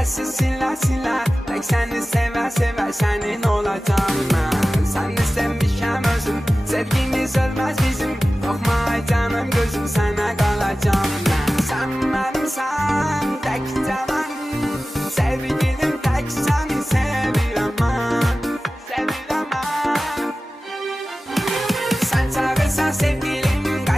gelsin silah silah Tek seni sever sever senin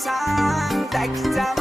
sometimes like down